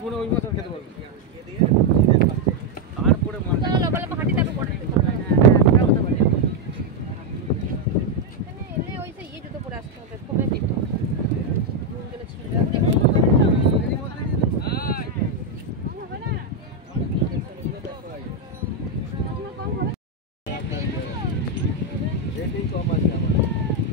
জীবনে ওই মাছ আর খেতে পারব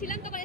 ছিলাম তখন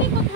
people